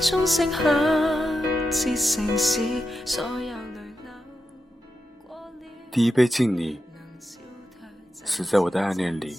钟声响，这城市所有泪流。第一杯敬你，死在我的暗恋里，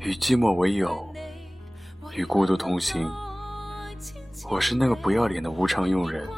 与寂寞为友，与孤独同行。我是那个不要脸的无常佣人，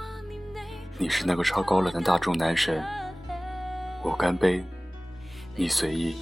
你是那个超高冷的大众男神。我干杯，你随意。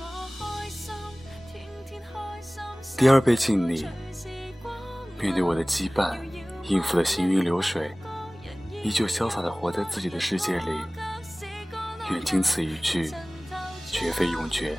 第二杯敬你，面对我的羁绊，应付的行云流水，依旧潇洒的活在自己的世界里。愿仅此一句，绝非永诀。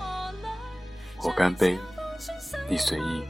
我干杯，你随意。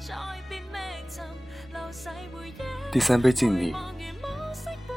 第三杯敬你，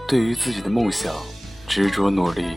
对于自己的梦想，执着努力；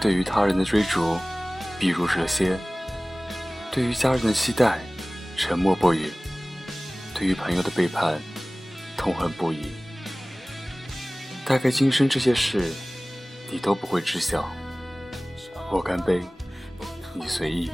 对于他人的追逐，避如蛇蝎；对于家人的期待。沉默不语，对于朋友的背叛，痛恨不已。大概今生这些事，你都不会知晓。我干杯，你随意。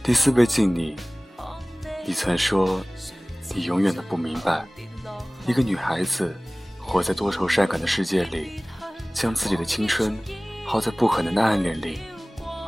第四杯敬你。你曾说，你永远都不明白，一个女孩子活在多愁善感的世界里，将自己的青春耗在不可能的暗恋里，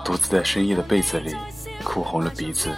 独自在深夜的被子里。哭红了鼻子，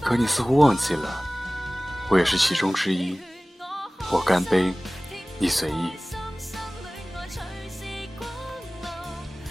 可你似乎忘记了，我也是其中之一。我干杯，你随意。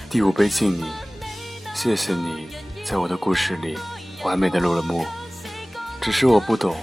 第五杯敬你，谢谢你在我的故事里完美的落了幕。只是我不懂，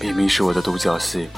明明是我的独角戏，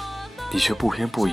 你却不偏不倚，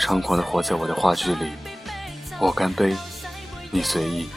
猖狂的活在我的话剧里。我干杯，你随意。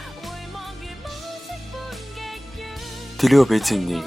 第六杯敬你，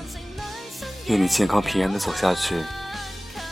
愿你健康平安的走下去，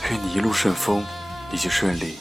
愿你一路顺风，一切顺利，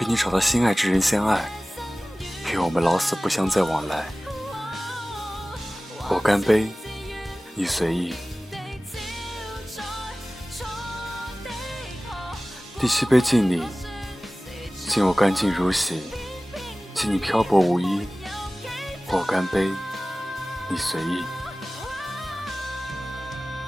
愿你找到心爱之人相爱，愿我们老死不相再往来。我干杯，你随意。第七杯敬你，敬我干净如洗，敬你漂泊无依。我干杯，你随意。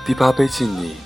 第八杯敬你，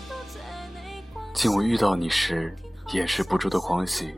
敬我遇到你时掩饰不住的狂喜，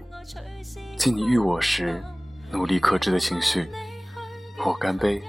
敬你遇我时努力克制的情绪。我干杯，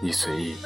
你随意。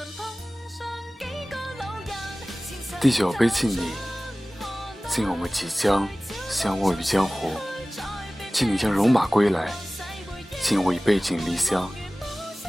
第九杯敬你，敬我们即将相忘于江湖，敬你将戎马归来，敬我已背井离乡，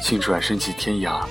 敬转身即天涯，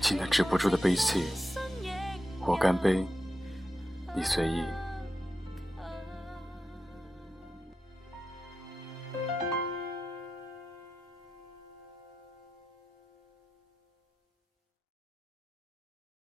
敬那止不住的悲泣。我干杯。你随意。